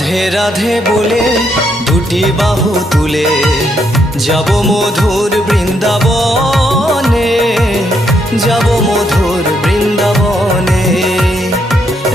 রাধে রাধে বলে দুটি বাহু তুলে, যাব মধুর বৃন্দাবনে, যাব মধুর বৃন্দাবনে।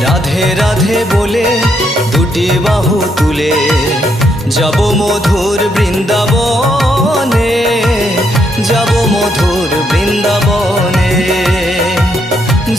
রাধে রাধে বলে দুটি বাহু তুলে, যাব মধুর বৃন্দাবনে, যাব মধুর বৃন্দাবনে,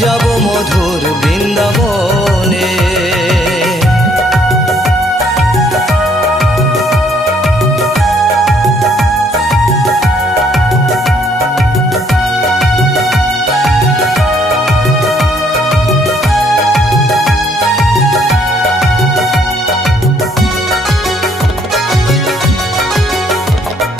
যাব মধুর বৃন্দাবনে।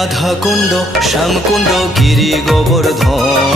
যেথায় রাধা কুণ্ড শ্যামকুণ্ড গিরি গোবর্ধন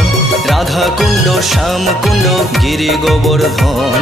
রাধা কুণ্ড শ্যামকুণ্ড গিরি গোবর্ধন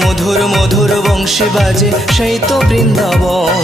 মধুর মধুর বংশী বাজে সেই তো বৃন্দাবন।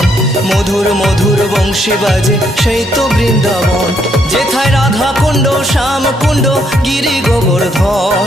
মধুর মধুর বংশী বাজে সেই তো বৃন্দাবন। যেথায় রাধা কুণ্ড শ্যামকুণ্ড গিরি গোবর্ধন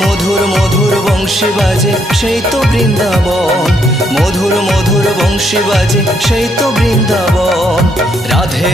মধুর মধুর বংশী বাজে সেই তো বৃন্দাবন। মধুর মধুর বংশী বাজে সেই তো বৃন্দাবন।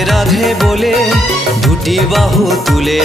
রাধে বলে দুটি বাহু তুলে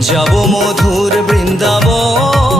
যাব মধুর বৃন্দাবনে।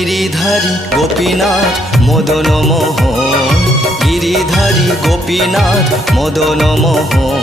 গিরিধারী গোপীনাথ, মদন মোহন। গিরিধারী গোপীনাথ, মদন মোহন।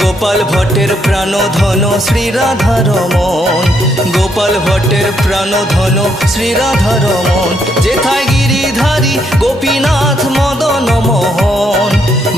গোপাল ভট্টের প্রাণধন শ্রীরাধারমন গোপাল ভট্টের প্রাণধন শ্রীরাধারমন যেথায় গিরিধারী গোপীনাথ, মদন মোহন।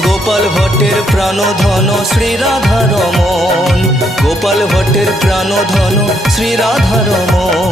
গোপাল ভট্টের প্রাণধন শ্রীরাধারমন গোপাল ভট্টের প্রাণধন শ্রীরাধারমন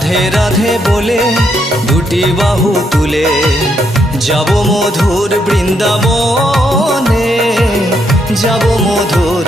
রাধে রাধে বলে দুটি বাহু তুলে যাব মধুর বৃন্দাবনে যাব মধুর